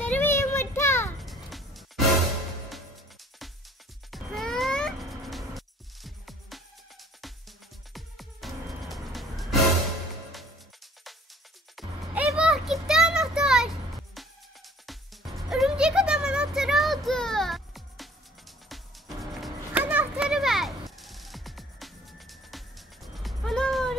anahtarı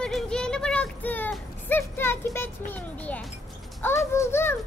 örümceğini bıraktı. Sırf takip etmeyeyim diye. Aa buldum.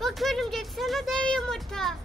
Bak örümcek sana dev yumurta.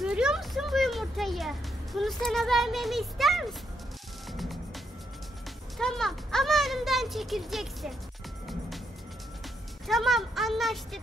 Görüyor musun bu yumurtayı? Bunu sana vermemi ister misin? Tamam ama önümden çekileceksin. Tamam anlaştık.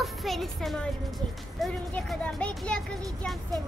Aferin sana örümcek. Örümcek adam bekle yakalayacağım seni.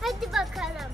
Hadi bakalım.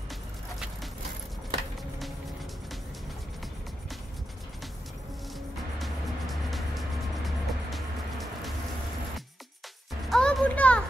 Aa burada.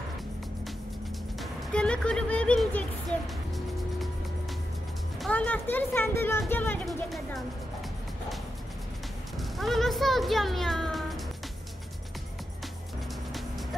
Demek arabaya bineceksin. O anahtarı senden alacağım örümcek adam. Ama nasıl alacağım ya?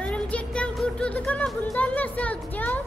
Örümcekten kurtulduk ama bundan nasıl alacağız?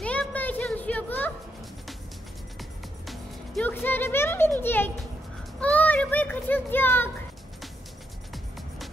Ne yapmaya çalışıyor bu? Yoksa arabaya mı binecek? Aa arabayı kaçıracak.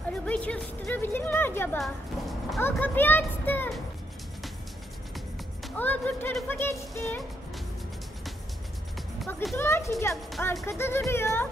Arabayı çalıştırabilir mi acaba? Aa kapıyı açtı. O öbür tarafa geçti. Bagajı mı açacak? Arkada duruyor.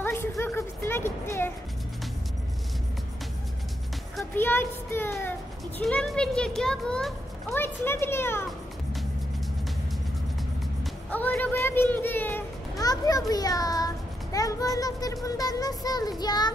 Aa şoför kapısına gitti. Kapıyı açtı. İçine mi binecek ya bu? O içine biniyor. O arabaya bindi. Ne yapıyor bu ya? Ben bu anahtarı bundan nasıl alacağım?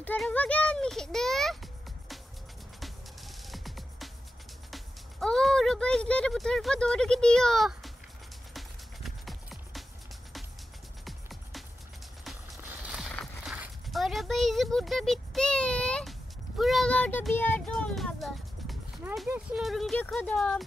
Bu tarafa gelmişti. Oo, araba izleri bu tarafa doğru gidiyor. Araba izi burada bitti. Buralarda bir yerde olmalı. Neredesin örümcek adam?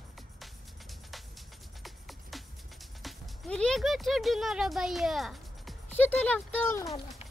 Nereye götürdün arabayı? Şu tarafta olmalı.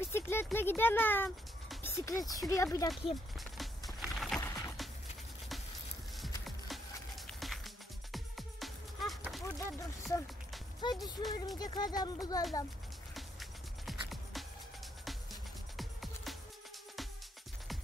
Bisikletle gidemem. Bisikleti şuraya bırakayım. Heh, burada dursun. Hadi şu örümcek adam bulalım.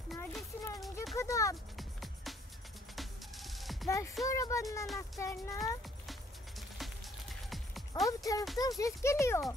Neredesin örümcek adam? Ver şu arabanın anahtarını. Aa bu taraftan ses geliyor.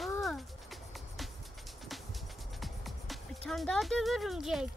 Aa. Bir tane daha dev örümcek.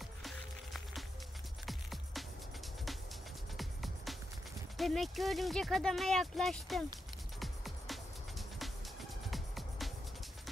Demek ki örümcek adama yaklaştım.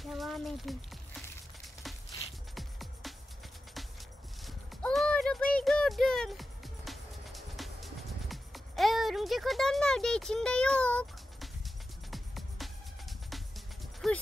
Devam edeyim. Aa arabayı gördüm. E örümcek adam nerede? İçinde yok.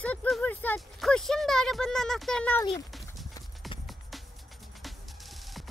Fırsat bu fırsat. Koşayım da arabanın anahtarını alayım.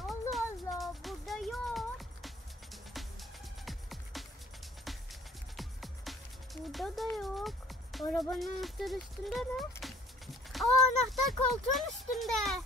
Allah Allah burada yok. Burada da yok. Arabanın anahtarı üstünde mi? Aa anahtar koltuğun üstünde.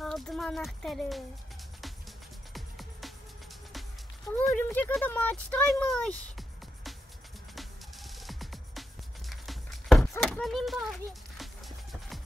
Aldım anahtarı. Örümcek adam ağaçtaymış. Saklanayım bari.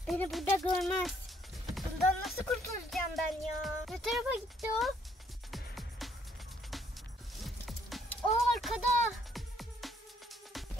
Beni burada görmez. Bundan nasıl kurtulacağım ben ya? Ne tarafa gitti o? O arkada.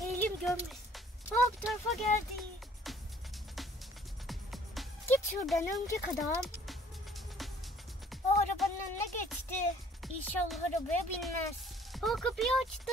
Eğilim görmez. Aa bu tarafa geldi. Git şuradan örümcek adam. O arabanın önüne geçti. İnşallah arabaya binmez. O kapıyı açtı.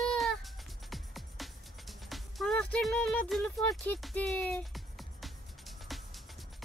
Anahtarın olmadığını fark etti.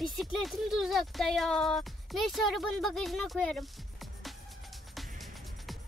Bisikletim de uzakta ya. Neyse arabanın bagajına koyarım.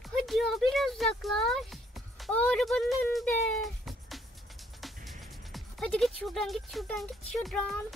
Hadi ya biraz uzaklaş. O arabanın önünde. Hadi git şuradan git şuradan git şuradan.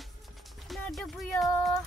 Nerede bu ya?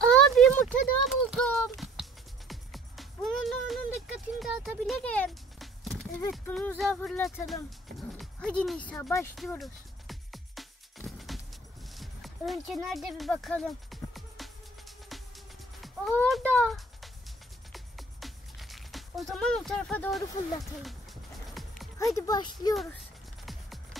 Aa bir yumurta daha buldum. Dikkatini dağıtabilirim. Evet bunu uzağa fırlatalım. Hadi Nisa başlıyoruz. Önce nerede bir bakalım. Orada. O zaman o tarafa doğru fırlatalım. Hadi başlıyoruz.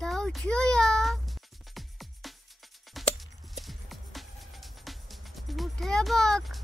Daha uçuyor ya. Yumurtaya bak.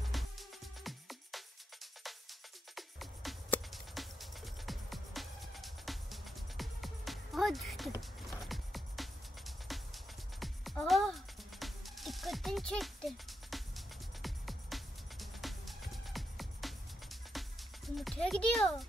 Aha düştü. Aa, dikkatini çekti. Yumurtaya gidiyor.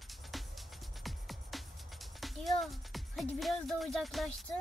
Gidiyor. Hadi biraz da uzaklaşsın.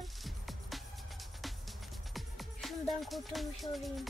Şundan kurtulmuş olayım.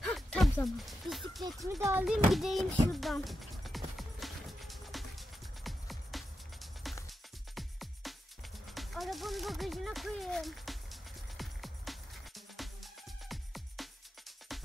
Hah, tam zaman. Bisikletimi de alayım gideyim şuradan. Arabanın bagajına koyayım.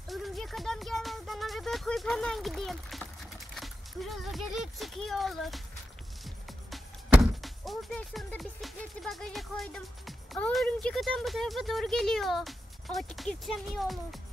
Örümcek adam gelmeden arabaya koyup hemen gideyim. Biraz acele iyi olur. Sonunda bisikleti bagaja koydum. Aa örümcek adam bu tarafa doğru geliyor. Artık gitsem iyi olur.